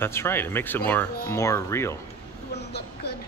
That's right. It makes it more more real. It.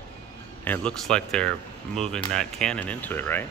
And it looks like they're moving that cannon into it, right?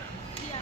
Yeah.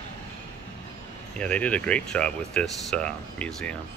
Yeah, they did a great job with this uh, museum.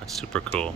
That's super cool.